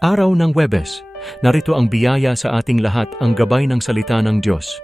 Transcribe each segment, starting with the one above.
Araw ng Webes, narito ang biyaya sa ating lahat ang gabay ng salita ng Diyos.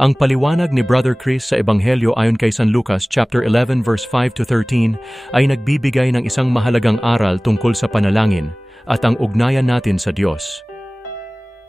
Ang paliwanag ni Brother Chris sa Ebanghelyo ayon kay San Lucas chapter 11 verse 5 to 13 ay nagbibigay ng isang mahalagang aral tungkol sa panalangin at ang ugnayan natin sa Diyos.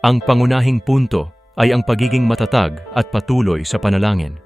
Ang pangunahing punto ay ang pagiging matatag at patuloy sa panalangin.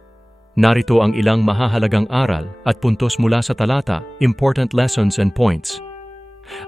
Narito ang ilang mahahalagang aral at puntos mula sa talata, important lessons and points.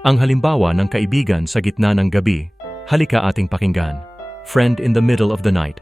Ang halimbawa ng kaibigan sa gitna ng gabi, halika ating pakinggan. Friend in the middle of the night.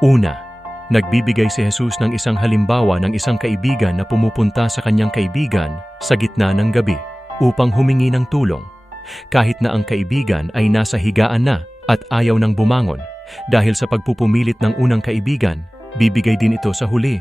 Una, nagbibigay si Jesus ng isang halimbawa ng isang kaibigan na pumupunta sa kanyang kaibigan sa gitna ng gabi upang humingi ng tulong. Kahit na ang kaibigan ay nasa higaan na at ayaw nang bumangon dahil sa pagpupumilit ng unang kaibigan, bibigay din ito sa huli.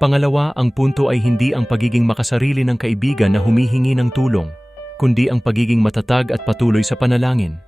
Pangalawa, ang punto ay hindi ang pagiging makasarili ng kaibigan na humihingi ng tulong, kundi ang pagiging matatag at patuloy sa panalangin.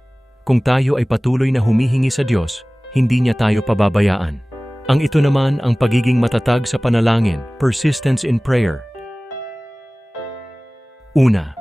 Kung tayo ay patuloy na humihingi sa Diyos, hindi niya tayo pababayaan. Ang ito naman ang pagiging matatag sa panalangin, persistence in prayer. Una,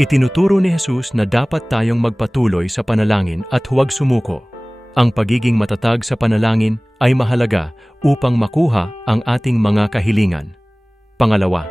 itinuturo ni Jesus na dapat tayong magpatuloy sa panalangin at huwag sumuko. Ang pagiging matatag sa panalangin ay mahalaga upang makuha ang ating mga kahilingan. Pangalawa,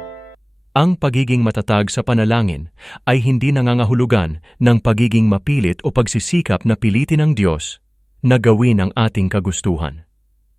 ang pagiging matatag sa panalangin ay hindi nangangahulugan ng pagiging mapilit o pagsisikap na pilitin ng Diyos na gawin ang ating kagustuhan.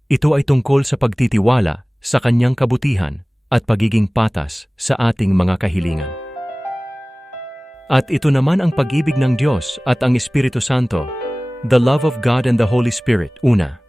Ito ay tungkol sa pagtitiwala sa kanyang kabutihan at pagiging patas sa ating mga kahilingan. At ito naman ang pag-ibig ng Diyos at ang Espiritu Santo, the love of God and the Holy Spirit, una.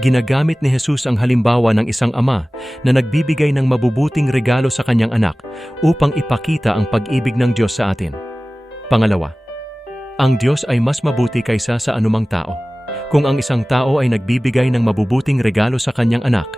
Ginagamit ni Jesus ang halimbawa ng isang ama na nagbibigay ng mabubuting regalo sa kanyang anak upang ipakita ang pag-ibig ng Diyos sa atin. Pangalawa, ang Diyos ay mas mabuti kaysa sa anumang tao. Kung ang isang tao ay nagbibigay ng mabubuting regalo sa kanyang anak,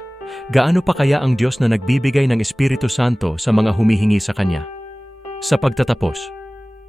gaano pa kaya ang Diyos na nagbibigay ng Espiritu Santo sa mga humihingi sa Kanya? Sa pagtatapos,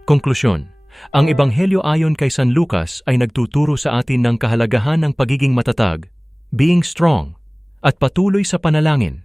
konklusyon, ang Ebanghelyo ayon kay San Lucas ay nagtuturo sa atin ng kahalagahan ng pagiging matatag, being strong, at patuloy sa panalangin.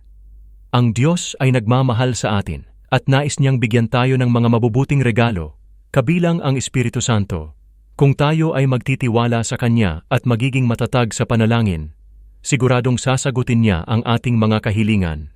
Ang Diyos ay nagmamahal sa atin at nais niyang bigyan tayo ng mga mabubuting regalo, kabilang ang Espiritu Santo. Kung tayo ay magtitiwala sa Kanya at magiging matatag sa panalangin, siguradong sasagutin niya ang ating mga kahilingan.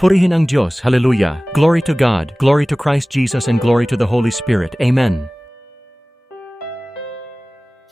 Purihin ang Diyos, Hallelujah! Glory to God, glory to Christ Jesus, and glory to the Holy Spirit. Amen.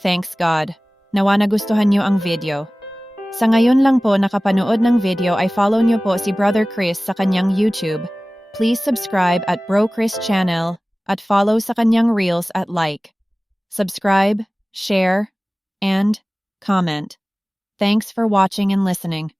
Thanks God. Nawa nagustuhan niyo ang video. Sa ngayon lang po nakapanood ng video ay follow niyo po si Brother Chris sa kanyang YouTube. Please subscribe at Bro Chris channel at follow sa kanyang reels at like. Subscribe, share, and comment. Thanks for watching and listening.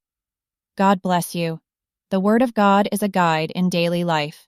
God bless you. The Word of God is a guide in daily life.